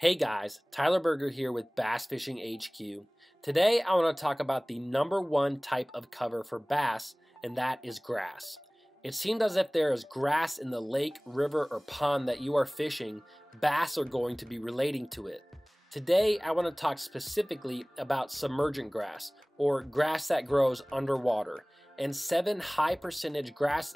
Hey guys, Tyler Berger here with Bass Fishing HQ. Today I want to talk about the number one type of cover for bass, and that is grass. It seems as if there is grass in the lake, river, or pond that you are fishing, bass are going to be relating to it. Today I want to talk specifically about submergent grass, or grass that grows underwater, and seven high percentage grass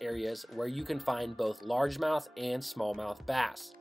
areas where you can find both largemouth and smallmouth bass.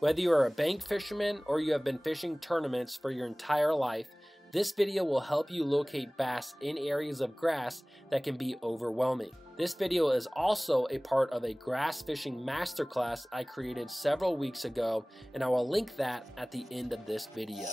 Whether you are a bank fisherman or you have been fishing tournaments for your entire life, this video will help you locate bass in areas of grass that can be overwhelming. This video is also a part of a grass fishing masterclass I created several weeks ago, and I will link that at the end of this video.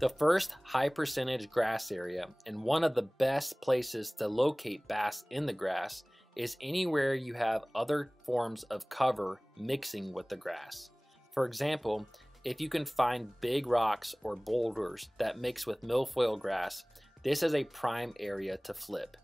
The first high percentage grass area and one of the best places to locate bass in the grass is anywhere you have other forms of cover mixing with the grass. For example, if you can find big rocks or boulders that mix with milfoil grass, this is a prime area to flip.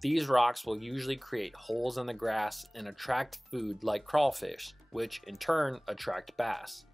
These rocks will usually create holes in the grass and attract food like crawfish, which in turn attract bass.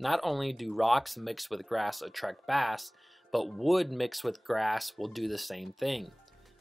Not only do rocks mixed with grass attract bass, but wood mixed with grass will do the same thing.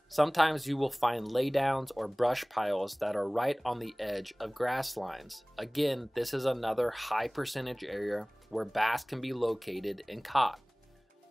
Sometimes you will find laydowns or brush piles that are right on the edge of grass lines. Again, this is another high percentage area where bass can be located and caught.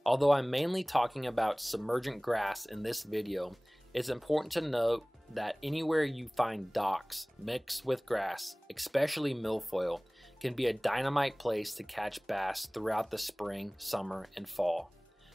Although I'm mainly talking about submergent grass in this video, it's important to note that anywhere you find docks mixed with grass, especially milfoil, can be a dynamite place to catch bass throughout the spring, summer, and fall.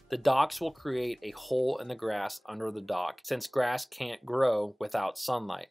The docks will create a hole in the grass under the dock since grass can't grow without sunlight.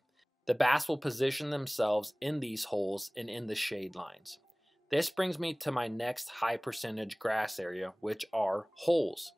The bass will position themselves in these holes and in the shade lines. This brings me to my next high percentage grass area, which are holes.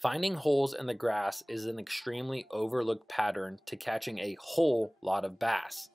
Finding holes in the grass is an extremely overlooked pattern to catching a whole lot of bass.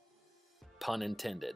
Pun intended.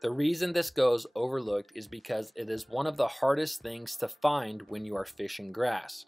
The reason this goes overlooked is because it is one of the hardest things to find when you are fishing grass,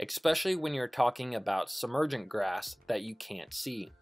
especially when you're talking about submergent grass that you can't see.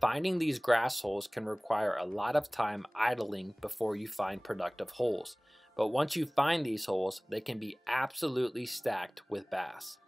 Finding these grass holes can require a lot of time idling before you find productive holes, but once you find these holes, they can be absolutely stacked with bass.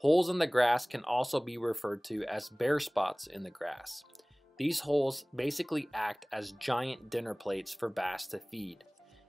Holes in the grass can also be referred to as bare spots in the grass. These holes basically act as giant dinner plates for bass to feed.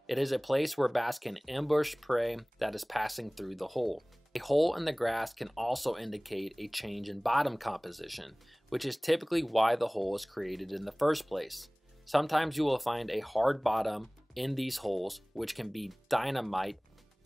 It is a place where bass can ambush prey that is passing through the hole. A hole in the grass can also indicate a change in bottom composition, which is typically why the hole is created in the first place. Sometimes you will find a hard bottom in these holes, which can be dynamite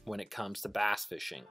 when it comes to bass fishing.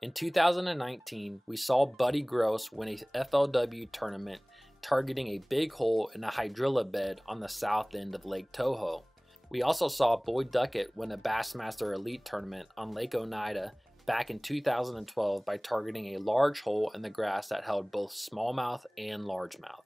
In 2019, we saw Buddy Gross win a FLW tournament targeting a big hole in a hydrilla bed on the south end of Lake Toho. We also saw Boyd Duckett win a Bassmaster Elite tournament on Lake Oneida back in 2012 by targeting a large hole in the grass that held both smallmouth and largemouth.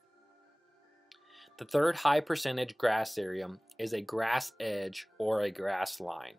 The third high percentage grass area is a grass edge or a grass line.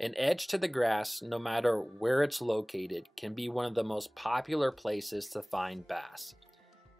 An edge to the grass, no matter where it's located, can be one of the most popular places to find bass.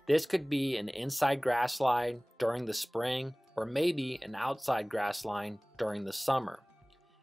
This could be an inside grass line during the spring or maybe an outside grass line during the summer.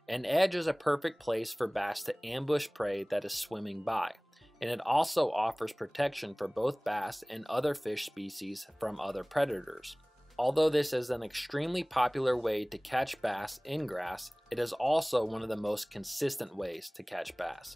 An edge is a perfect place for bass to ambush prey that is swimming by, and it also offers protection for both bass and other fish species from other predators. Although this is an extremely popular way to catch bass in grass, it is also one of the most consistent ways to catch bass.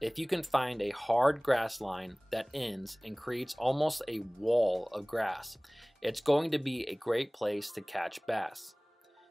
If you can find a hard grass line that ends and creates almost a wall of grass, it's going to be a great place to catch bass.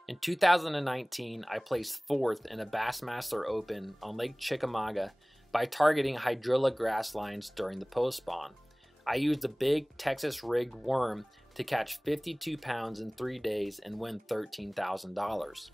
In 2019, I placed fourth in a Bassmaster Open on Lake Chickamauga by targeting hydrilla grass lines during the post spawn. I used a big Texas rigged worm to catch 52 pounds in three days and win $13,000.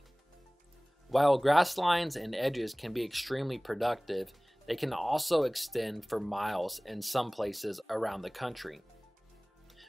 While grass lines and edges can be extremely productive, they can also extend for miles in some places around the country.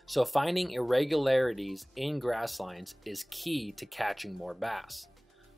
So finding irregularities in grass lines is key to catching more bass.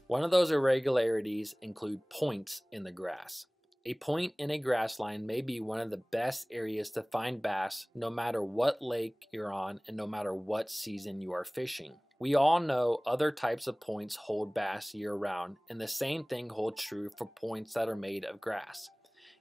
One of those irregularities include points in the grass. A point in a grass line may be one of the best areas to find bass no matter what lake you're on and no matter what season you are fishing. We all know other types of points hold bass year round, and the same thing holds true for points that are made of grass.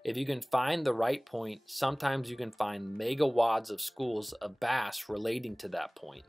If you can find the right point, sometimes you can find mega wads of schools of bass relating to that point.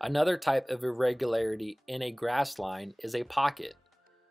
Another type of irregularity in a grass line is a pocket.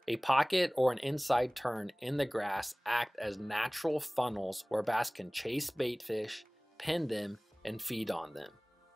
A pocket or an inside turn in the grass act as natural funnels where bass can chase bait fish, pin them, and feed on them.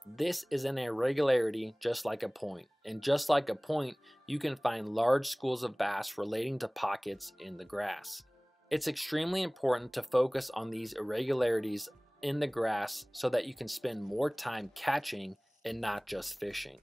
This is an irregularity just like a point, and just like a point, you can find large schools of bass relating to pockets in the grass. It's extremely important to focus on these irregularities in the grass so that you can spend more time catching and not just fishing.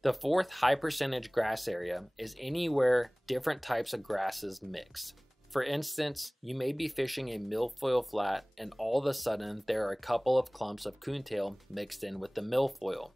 The fourth high percentage grass area is anywhere different types of grasses mix. For instance, you may be fishing a milfoil flat and all of a sudden there are a couple of clumps of coontail mixed in with the milfoil.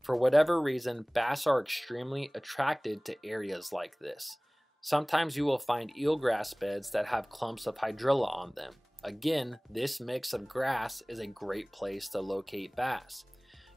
For whatever reason, bass are extremely attracted to areas like this. Sometimes you will find eelgrass beds that have clumps of hydrilla on them. Again, this mix of grass is a great place to locate bass.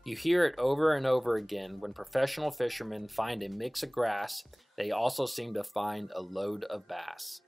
You hear it over and over again when professional fishermen find a mix of grass, they also seem to find a load of bass.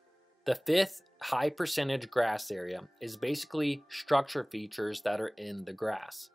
The fifth high percentage grass area is basically structure features that are in the grass.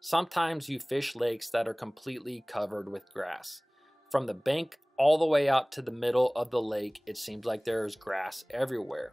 Sometimes you fish lakes that are completely covered with grass. From the bank all the way out to the middle of the lake, it seems like there is grass everywhere.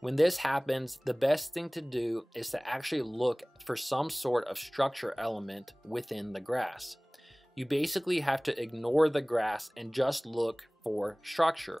When this happens, the best thing to do is to actually look for some sort of structure element within the grass. You basically have to ignore the grass and just look for structure.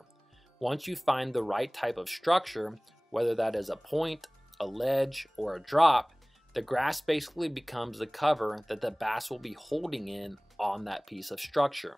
Once you find the right type of structure, whether that is a point, a ledge, or a drop, the grass basically becomes the cover that the bass will be holding in on that piece of structure.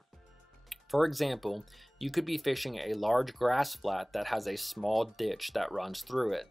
For example, you could be fishing a large grass flat that has a small ditch that runs through it.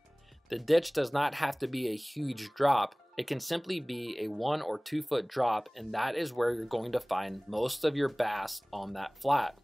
The ditch does not have to be a huge drop, it can simply be a one or two foot drop and that is where you're going to find most of your bass on that flat.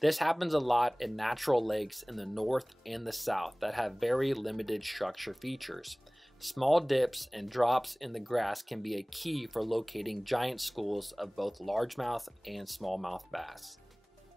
This happens a lot in natural lakes in the north and the south that have very limited structure features. Small dips and drops in the grass can be a key for locating giant schools of both largemouth and smallmouth bass.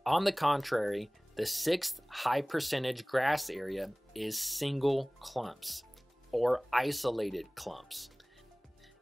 On the contrary, the sixth high percentage grass area is single clumps or isolated clumps.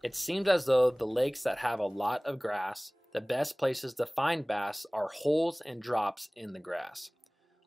It seems as though the lakes that have a lot of grass, the best places to find bass are holes and drops in the grass.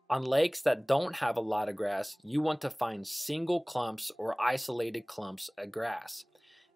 On lakes that don't have a lot of grass, you want to find single clumps or isolated clumps of grass.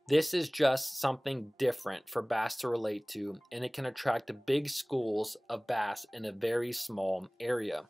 This is just something different for bass to relate to, and it can attract big schools of bass in a very small area.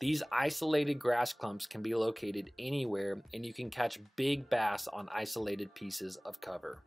These isolated grass clumps can be located anywhere, and you can catch big bass on isolated pieces of cover.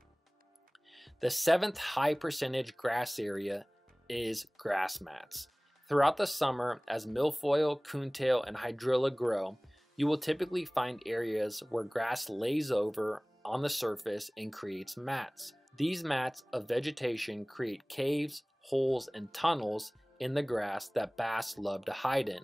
The seventh high percentage grass area is grass mats. Throughout the summer, as milfoil, coontail, and hydrilla grow, you will typically find areas where grass lays over on the surface and creates mats. These mats of vegetation create caves, holes, and tunnels in the grass that bass love to hide in.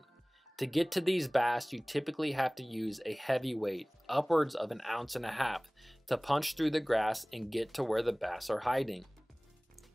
To get to these bass, you typically have to use a heavy weight, upwards of an ounce and a half, to punch through the grass and get to where the bass are hiding.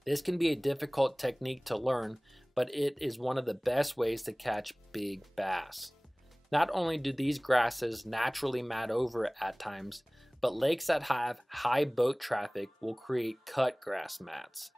This can be a difficult technique to learn, but it is one of the best ways to catch big bass. Not only do these grasses naturally mat over at times, but lakes that have high boat traffic will create cut grass mats.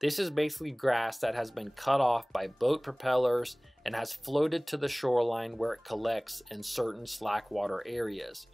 This is basically grass that has been cut off by boat propellers and has floated to the shoreline where it collects in certain slackwater areas.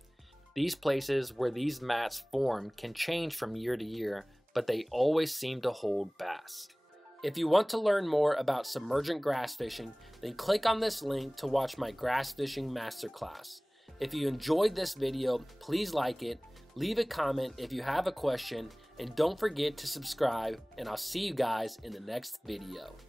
These places where these mats form can change from year to year, but they always seem to hold bass. If you want to learn more about submergent grass fishing, then click on this link to watch my grass fishing masterclass. If you enjoyed this video, please like it, leave a comment if you have a question, and don't forget to subscribe, and I'll see you guys in the next video.